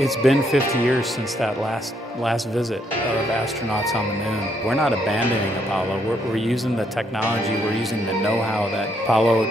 It's been 50 years since that last last visit of astronauts on the moon. We're not abandoning Apollo. We're, we're using the technology, we're using the know-how that Apollo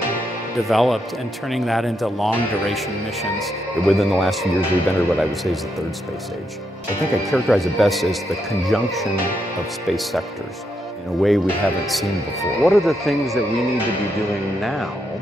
developed and turning that into long duration missions. Within the last few years, we've entered what I would say is the third space age. I think I characterize it best as the conjunction of space sectors in a way we haven't seen before. What are the things that we need to be doing now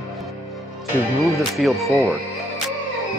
to move the field forward?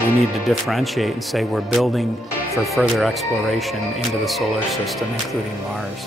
We need to differentiate and say we're building for further exploration into the solar system, including Mars.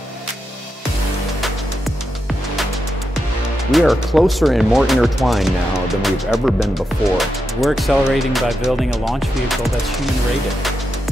We are closer and more intertwined now than we've ever been before. We're accelerating by building a launch vehicle that's human rated.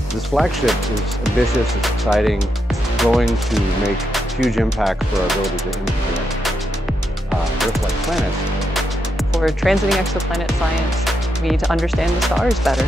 This flagship is ambitious, it's exciting, it's going to make huge impacts for our ability to engineer uh, Earth-like planets. For transiting exoplanet science, we need to understand the stars better.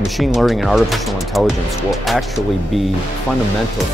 Machine learning and artificial intelligence will actually be fundamental.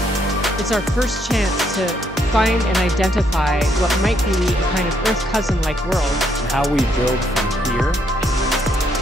It's our first chance to find and identify what might be a kind of Earth cousin-like world. And how we build from here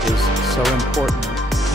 is so important.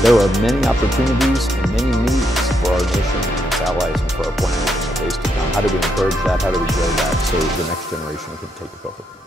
There are many opportunities and many needs for our nation and its allies and for our planet in the days to come. How do we encourage that? How do we grow that so the next generation can take it over?